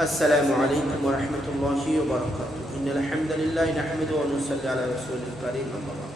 السلام عليكم ورحمة الله وبركاته إن الحمد لله نحمده ونصلي على رسول الكريم أما بعد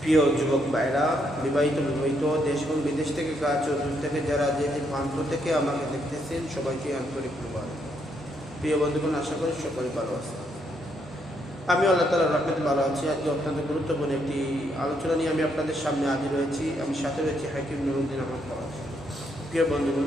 প্রিয় যুবক ভাইরা বিবাহিত বিবাহিত দেশ এবং বিদেশ থেকে কাজ ও দূর থেকে যারা যে যে প্রান্ত থেকে আমাকে দেখতেছেন সবাইকে আন্তরিক প্রবাদ প্রিয় বন্ধুগণ আশা করি সকলে ভালো আছে আমি আল্লাহ তালা রহমতে ভালো আছি আজকে অত্যন্ত গুরুত্বপূর্ণ একটি আলোচনা নিয়ে আমি আপনাদের সামনে হাজির রয়েছি আমি সাথে রয়েছি হাকিম নুরুদ্দিন আহমদ ফরাজ প্রিয় বন্ধুগণ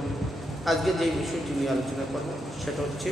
আজকে যে বিষয়টি নিয়ে আলোচনা করব, সেটা হচ্ছে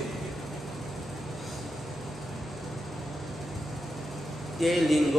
যে লিঙ্গ,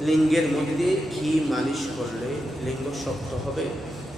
লিঙ্গের মধ্যে ঘি মালিশ করলে লিঙ্গ শক্ত হবে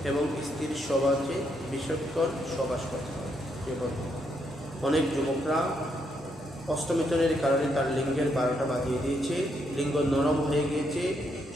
এবং স্ত্রীর সমাজে বিশ্বক্ষণ সবাস করতে হবে? এবং অনেক যুবকরা অষ্টমিতনের কারণে তার লিঙ্গের বারোটা বাজিয়ে দিয়েছে, লিঙ্গ নরম হয়ে গিয়েছে,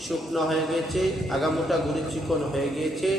শুকনো হয়ে গিয়েছে, আগামোটা গুড়ি চিকন হয়ে গিয়েছে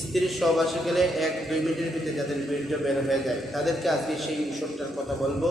স্ত্রীর সব আসে গেলে এক দুই মিনিটের ভিতরে যাদের বীর্য বের হয়ে যায়, তাদেরকে আজকে সেই বিষয়টার কথা বলব।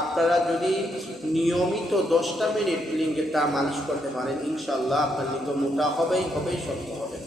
আপনারা যদি নিয়মিত দশটা মিনিট লিঙ্গেরটা মালিশ করতে পারেন ইনশাল্লাহ আপনার লিঙ্গ মোটা হবেই হবেই, শক্ত হবে।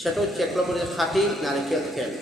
সেটা হচ্ছে এক নম্বরে খাঁটি নারকেল তেল।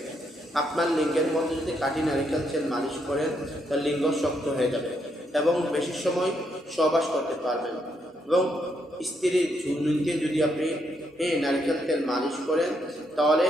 আপনার লিঙ্গের মধ্যে যদি কাঠি নারিকেল তেল মালিশ করেন, তার লিঙ্গ শক্ত হয়ে যাবে এবং বেশি সময় সহবাস করতে পারবেন। এবং স্ত্রীর ঝুলনিতে যদি আপনি এই নারিকেল তেল মালিশ করেন, তাহলে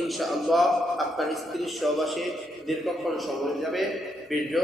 ইনশাআল্লাহ আপনার স্ত্রীর সহবাসে দীর্ঘক্ষণ সময় যাবে, বীর্য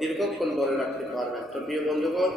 দীর্ঘক্ষণ ধরে রাখতে পারবেন। তো প্রিয় বন্ধুগণ,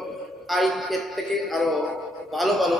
আই এর থেকে আরও ভালো ভালো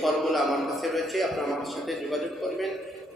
ফর্মুলা আমার কাছে রয়েছে, আপনারা আমার সাথে যোগাযোগ করবেন।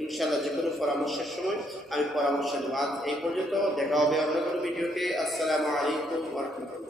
ইনশাল্লাহ যে কোনো পরামর্শের সময় আমি পরামর্শ দেবো আজ এই পর্যন্ত, দেখা হবে অন্য কোনো ভিডিওতে। আসসালামু আলাইকুম ওরহমতুল্লাহ